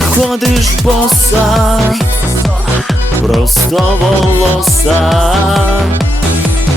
ходиш боса, просто волоса,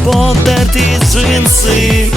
потерті джинси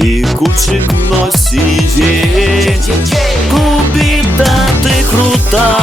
і кучик в носі є. Кубіта, ти крута,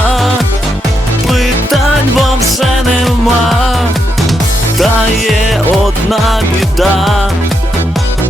питань вам вже нема, та є одна біда,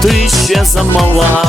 ти ще замала.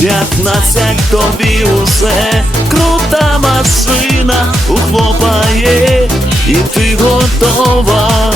П'ятнадцять тобі уже. Крута машина ухлопає, і ти готова,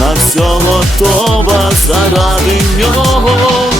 на все готова заради нього.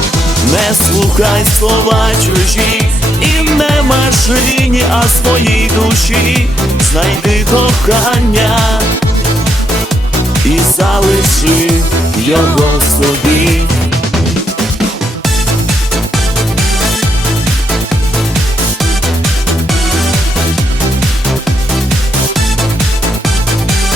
Не слухай слова чужі, і не машині, а своїй душі, знайди кохання. І залиши його собі.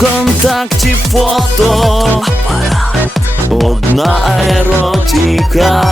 контакті фото, одна еротика,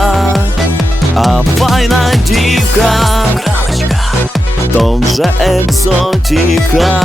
а файна дівка, то вже екзотика.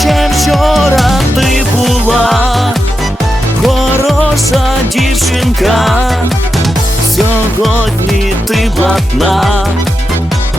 Ще вчора ти була хороша дівчинка, сьогодні ти блатна,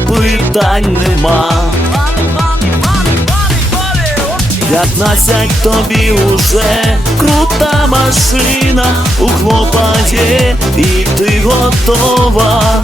питань нема. П'ятнадцять тобі уже. Крута машина у ухлопає, і ти готова,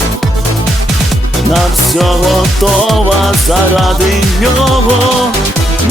на все готова заради нього.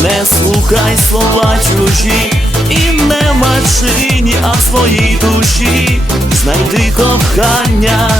Не слухай слова чужі, і не машині, а в своїй душі. Знайди кохання.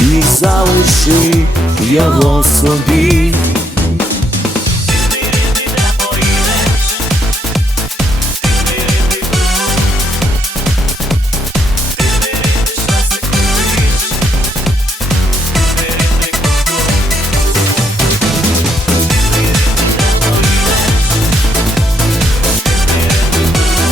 І залиши його собі.